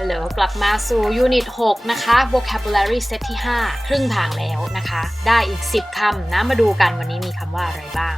ฮัลโหลกลับมาสู่ยูนิต 6 นะคะ vocabulary set ที่ 5 ครึ่งทางแล้วนะคะ ได้อีก 10 คำนะ มาดูกันวันนี้มีคำว่าอะไรบ้าง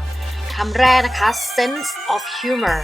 คำแรกนะคะ sense of humor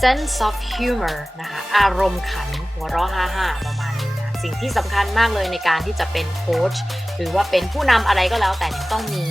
sense of humor นะคะ อารมณ์ขัน หัวเราะฮ่าฮ่าประมาณนี้นะ สิ่งที่สำคัญมากเลยในการที่จะเป็นโค้ชหรือว่าเป็นผู้นำอะไรก็แล้วแต่ต้องมี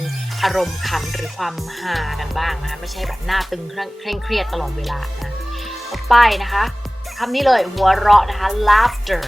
อารมณ์ขันหรือความฮากันบ้างนะคะ ไม่ใช่แบบหน้าตึงเคร่งเครียดตลอดเวลานะ ต่อไปนะคะ คำนี้เลยหัวเราะนะคะ laughter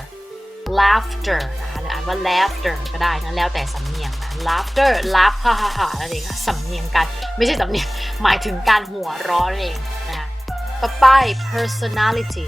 laughter นะคะหรืออ่านว่า laughter ก็ได้นะแล้วแต่สำเนียงนะ laughter laugh ฮ่าฮ่าฮ่านั่นเองสำเนียงกันไม่ใช่สำเนียงหมายถึงการหัวเราะนั่นเองนะคะต่อไป personality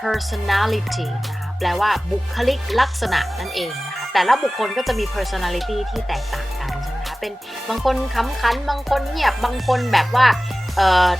personality นะคะแปลว่าบุคลิกลักษณะนั่นเองนะคะแต่ละบุคคลก็จะมี personality ที่แตกต่างกัน เป็นบางคนขำขัน บางคนเงียบ บางคนแบบว่า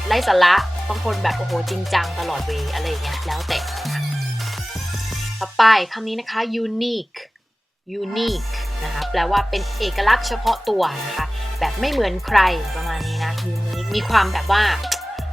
ไร้สาระ บางคนแบบโอ้โหจริงจังตลอดเวลาอะไรอย่างเงี้ย แล้วแต่ต่อไปคำนี้นะคะ unique unique นะคะแปลว่าเป็นเอกลักษณ์เฉพาะตัวนะคะ แบบไม่เหมือนใครประมาณนี้นะ unique มีความแบบว่า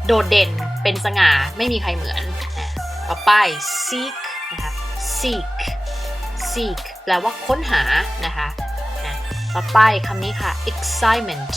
โดดเด่นเป็นสง่าไม่มีใครเหมือนนะต่อไป seek นะคะ seek seek แปลว่าค้นหานะคะ ต่อไปคำนี้ค่ะ excitement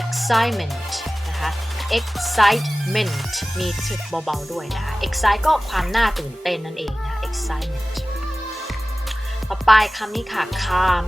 excitement นะคะ excitement มีถึกเบาๆด้วยนะคะ excite ก็ความน่าตื่นเต้นนั่นเองนะะ excitement ต่อไปคำนี้ค่ะ calm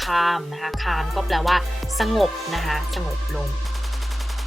calm นะคะ calm ก็แปลว่า สงบนะคะ สงบลง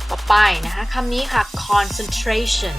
ต่อไปนะคะคำนี้ค่ะ concentration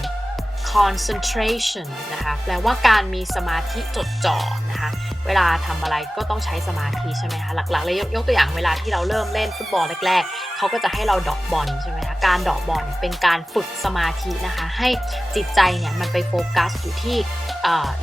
concentration นะคะ แปลว่าการมีสมาธิจดจ่อนะคะ เวลาทำอะไรก็ต้องใช้สมาธิใช่ไหมคะ หลักๆเลยยกตัวอย่างเวลาที่เราเริ่มเล่นฟุตบอลแรกๆ เขาก็จะให้เราดอกบอลใช่ไหมคะ การดอกบอลเป็นการฝึกสมาธินะคะ ให้จิตใจเนี่ยมันไปโฟกัสอยู่ที่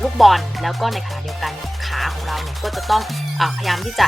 ลูกบอล แล้วก็ในขณะเดียวกันขาของเราเนี่ยก็จะต้องอพยายามที่จะ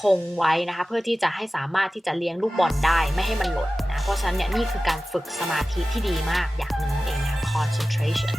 คงไว้นะคะ เพื่อที่จะให้สามารถที่จะเลี้ยงลูกบอลได้ไม่ให้มันหล่นนะ เพราะฉะนั้นเนี่ยนี่คือการฝึกสมาธิที่ดีมากอย่างหนึ่งเองนะคะ concentration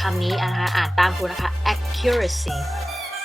คำนี้นะคะอ่านตามครูนะคะ accuracy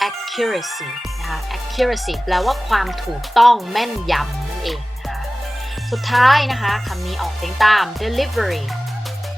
accuracy นะคะ accuracy แปลว่าความถูกต้องแม่นยำนั่นเองนะคะสุดท้ายนะคะคำนี้ออกเสียงตาม delivery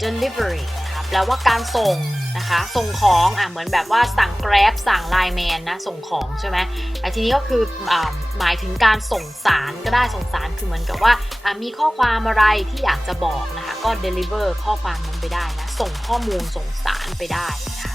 delivery นะคะแปลว่าการส่งนะคะ ส่งของอะเหมือนแบบว่าสั่ง Grab สั่ง Line Man นะ ส่งของใช่ไหมแต่ทีนี้ก็คืออหมายถึงการส่งสารก็ได้ส่งสารคือเหมือนกับว่ามีข้อความอะไรที่อยากจะบอกนะคะ ก็ deliver ข้อความนั้นไปได้นะ ส่งข้อมูลส่งสารไปได้นะคะ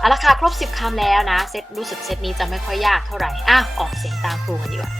เอาละค่ะครบ 10คำแล้วนะเซตรู้สึกเซตนี้จะไม่ค่อยยากเท่าไหร่อะออกเสียงตามครูกันดีกว่า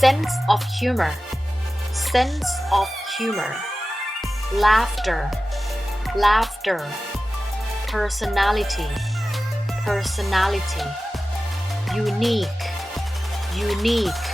sense of humor sense of humor laughter laughter personality personality unique unique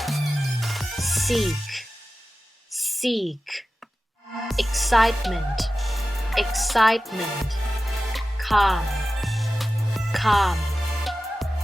seek seek excitement excitement calm calm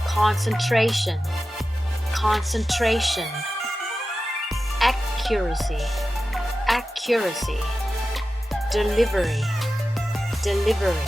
concentration concentration accuracy accuracy delivery delivery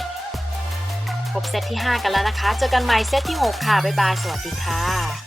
ครบเซตที่ 5 กันแล้วนะคะ เจอกันใหม่เซตที่ 6 ค่ะ บ๊ายบาย สวัสดีค่ะ